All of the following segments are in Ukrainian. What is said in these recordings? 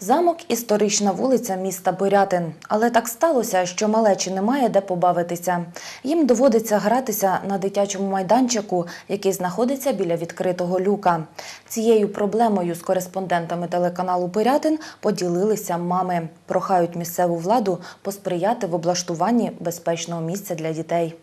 Замок історична вулиця міста Пирятин. Але так сталося, що малечі немає де побавитися. Їм доводиться гратися на дитячому майданчику, який знаходиться біля відкритого люка. Цією проблемою з кореспондентами телеканалу Пирятин поділилися мами. Прохають місцеву владу посприяти в облаштуванні безпечного місця для дітей.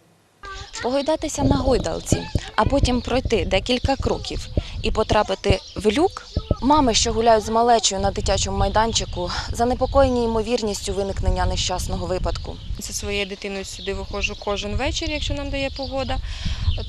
Погойдатися на гойдалці, а потім пройти декілька кроків і потрапити в люк. Мами, що гуляють з малечою на дитячому майданчику, занепокоєні ймовірністю виникнення нещасного випадку. Зі своєю дитиною сюди виходжу кожен вечір, якщо нам дає погода.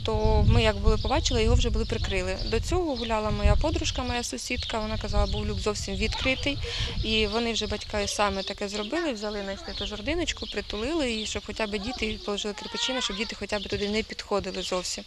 То ми як були побачили, його вже були прикрили. До цього гуляла моя подружка, моя сусідка. Вона казала, був люк зовсім відкритий. І вони вже батьки саме таке зробили, взяли знайшли ту жординочку, притулили і щоб хоча б діти положили кирпичини, щоб діти хоча б туди не підходили зовсім.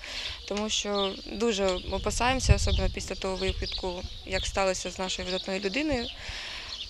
Тому що дуже опасаємося, особливо після того випадку, як сталося з нашою видатною людиною.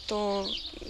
То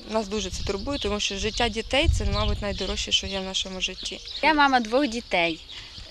нас дуже це турбує, тому що життя дітей це, мабуть, найдорожче, що є в нашому житті. Я мама двох дітей.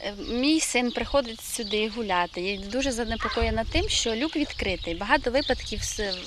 Е, Мій син приходить сюди гуляти. Я дуже занепокоєна тим, що люк відкритий. Багато випадків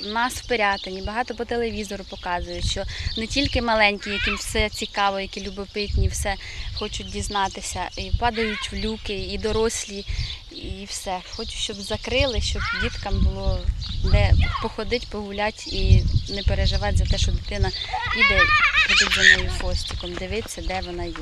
в нас в Пирятині, багато по телевізору показують, що не тільки маленькі, яким все цікаво, які любопитні, все хочуть дізнатися, і падають в люки, і дорослі, і все. Хочу, щоб закрили, щоб діткам було де походити, погуляти і не переживати за те, що дитина піде, ходить за нею хвостиком, дивитися, де вона є.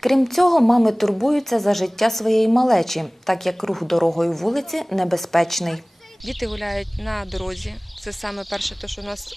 Крім цього, мами турбуються за життя своєї малечі, так як рух дорогою вулиці небезпечний. Діти гуляють на дорозі. Це саме перше, те, що нас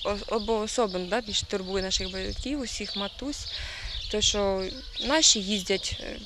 особливо да, більше турбує наших батьків, усіх матусь. То, що наші їздять, е,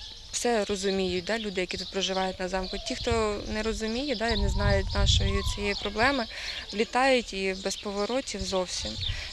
все розуміють, да, люди, які тут проживають на замку. Ті, хто не розуміє, да, не знають нашої цієї проблеми, влітають і без поворотів зовсім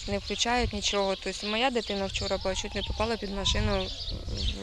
не включають нічого. Тобто моя дитина вчора була чуть не попала під машину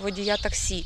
водія таксі.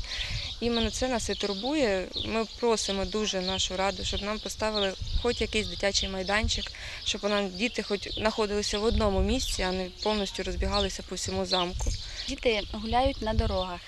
Іменно це нас і турбує. Ми просимо дуже нашу раду, щоб нам поставили хоч якийсь дитячий майданчик, щоб вона діти хоч знаходилися в одному місці, а не повністю розбігалися по всьому замку. Діти гуляють на дорогах,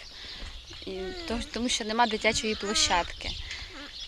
тому що нема дитячої площадки.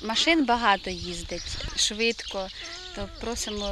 Машин багато їздить, швидко, то просимо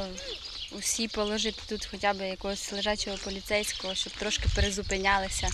усі положити тут хоча б якогось лежачого поліцейського, щоб трошки перезупинялися.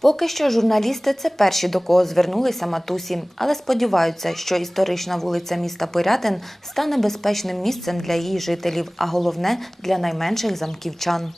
Поки що журналісти це перші, до кого звернулися матусі, але сподіваються, що історична вулиця міста Пирятин стане безпечним місцем для її жителів, а головне для найменших замківчан.